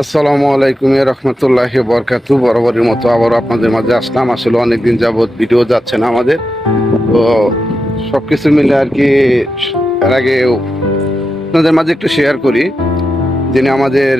আসসালামু আলাইকুম রহমতুল্লাহ বরকাতু বরাবরের মতো আবারও আপনাদের মাঝে আসলাম। আসলে অনেকদিন যাবৎ ভিডিও যাচ্ছে না আমাদের। তো সব কিছু মিলে আর কি এর আগে আপনাদের মাঝে একটু শেয়ার করি। যিনি আমাদের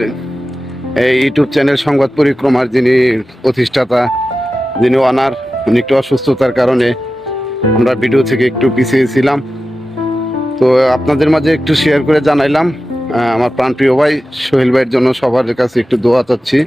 এই ইউটিউব চ্যানেল সংবাদ পরিক্রমার যিনি প্রতিষ্ঠাতা, যিনি অনার, উনি একটু অসুস্থতার কারণে আমরা ভিডিও থেকে একটু পিছিয়েছিলাম তো আপনাদের মাঝে একটু শেয়ার করে জানাইলাম। আমার প্রাণপ্রিয় ভাই সোহেল ভাইয়ের জন্য সবার কাছে একটু দোয়া চাচ্ছি।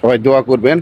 সবাই দোয়া করবেন।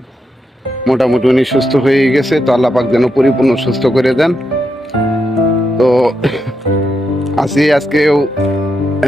মোটামুটি উনি সুস্থ হয়ে গেছে, তো আল্লাহ পাক যেন পরিপূর্ণ সুস্থ করে দেন। তো আজকে আজকেও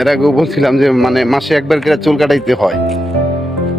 এর আগেও বলছিলাম যে মানে মাসে একবার করে চুল কাটাইতে হয়।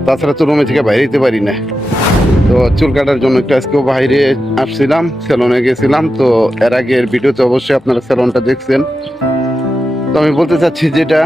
তাছাড়া তো রুমে থেকে বাইরে যেতে পারি না। তো চুল কাটার জন্য একটু আজকেও বাইরে আসছিলাম, সেলুনে গেছিলাম। তো এর আগের ভিডিওতে অবশ্যই আপনারা সেলুনটা দেখছেন। তো আমি বলতে চাচ্ছি যেটা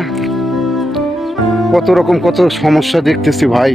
কত রকম কত সমস্যা দেখতেছি ভাই।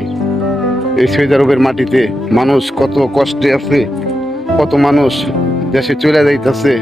এই সৈদারবের মাটিতে মানুষ কত কষ্টে আছে, কত মানুষ দেশে চলে যাইতেছে।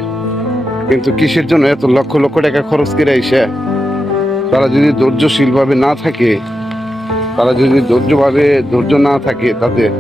কিন্তু কিসের জন্য এত লক্ষ লক্ষ টাকা খরচ করে আইসে? তারা যদি ধৈর্যশীলভাবে না থাকে, তারা যদি ধৈর্যভাবে ধৈর্য না থাকে তাদের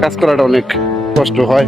কাজ করাটা অনেক কষ্ট হয়।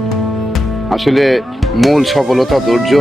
আসলে মূল সফলতা ধৈর্য।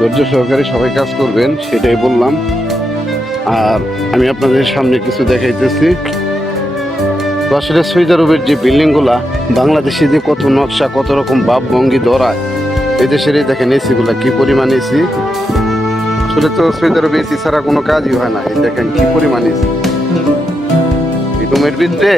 ধৈর্য সহকারে সবাই কাজ করবেন, সেটাই বললাম। আর আমি আপনাদের সামনে কিছু দেখাইতেছি। আসলে সৌদি আরবের যে বিল্ডিংগুলা, বাংলাদেশে যে কত নকশা, কত রকম ভাব ভঙ্গি ধরায় এই দেশের এই দেখেন এসিগুলা কি পরিমাণ এসি আসলে তো সৌদি আরবে এসি ছাড়া কোনো কাজই হয় না। এই দেখেন কি পরিমাণ এসি রুমের ভিতরে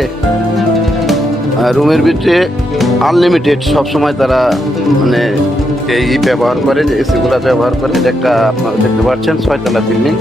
রুমের ভিতরে আনলিমিটেড সবসময় তারা মানে এই ব্যবহার করে, যে এসিগুলা ব্যবহার করে। একটা আপনারা দেখতে পাচ্ছেন, ছয়তলা বিল্ডিং।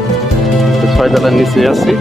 ছয়তলার নিচে আছি।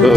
তো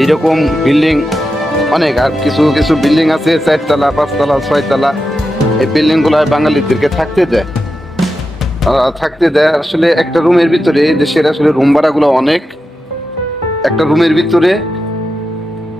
এইরকম বিল্ডিং, অনেক, আর কিছু কিছু বিল্ডিং আছে, চারতলা, পাঁচতলা, ছয়তলা। এই বিল্ডিং গুলায় বাঙালিদেরকে থাকতে দেয়। থাকতে দেয়, আসলে একটা রুমের ভিতরে দেশের আসলে রুম ভাড়াগুলো অনেক। একটা রুমের ভিতরে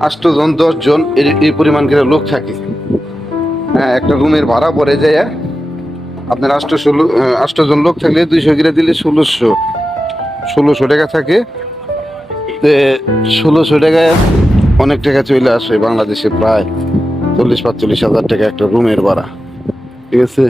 আষ্টজন দশজন এই পরিমাণ করে লোক থাকে। হ্যাঁ একটা রুমের ভাড়া পড়ে যায়। আপনার আষ্ট ষোলো আষ্টজন লোক থাকলে দুইশো করে দিলে ষোলোশো ষোলোশো টাকা থাকে। তে ষোলোশো টাকায় অনেক টাকা চলে আসে বাংলাদেশে প্রায় চল্লিশ, পাঁচচল্লিশ হাজার টাকা একটা রুমের ভাড়া। ঠিক আছে?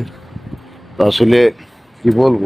আসলে কি বলব?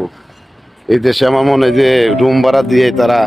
এই দেশে আমার মনে যে রুম ভাড়া দিয়ে তারা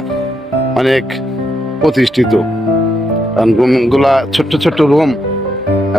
অনেক প্রতিষ্ঠিত। কারণ রুমগুলা ছোট্ট ছোট্ট রুম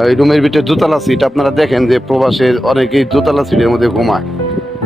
ওই রুমের ভিতরে দোতলা সিট আপনারা দেখেন যে প্রবাসে অনেকেই দোতলা সিটের মধ্যে ঘুমায়।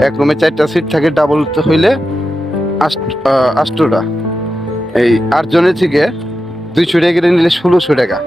এক রুমে চারটা সিট থাকে ডাবল হইলে আষ্টটা। এই আটজনের থেকে দুইশো টাকা করে নিলে ষোলোশো টাকা।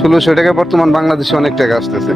ষোলোশো টাকা বর্তমান বাংলাদেশে অনেক টাকা আসতেছে।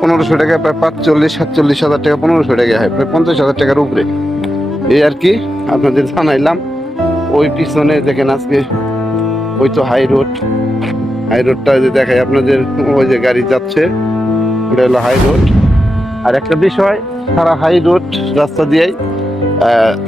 পনেরোশো টাকা প্রায় পাঁচচল্লিশ, সাতচল্লিশ হাজার টাকা, পনেরোশো টাকা হয়, প্রায় পঞ্চাশ হাজার টাকার উপরে। এই আর কি, আপনাদের জানাইলাম। ওই পিছনে দেখেন আজকে, ওই তো হাই রোড হাই রোডটা যে দেখায় আপনাদের ওই যে গাড়ি যাচ্ছে, ওটা হলো হাই রোড আর একটা বিষয়, সারা হাই রোড রাস্তা দিয়েই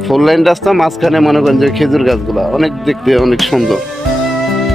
ফোর লাইন রাস্তা, মাঝখানে মনে করেন যে খেজুর গাছগুলা, অনেক দেখতে অনেক সুন্দর।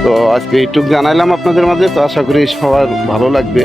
তো আজকে এইটুক জানাইলাম আপনাদের মাঝে, তো আশা করি সবার ভালো লাগবে।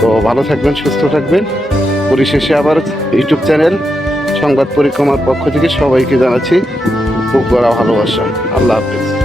তো ভালো থাকবেন, সুস্থ থাকবেন। পরিশেষে আবার ইউটিউব চ্যানেল, সংবাদ পরিক্রমার পক্ষ থেকে সবাইকে জানাচ্ছি, খুব বড় ভালোবাসা। আল্লাহ হাফিজ।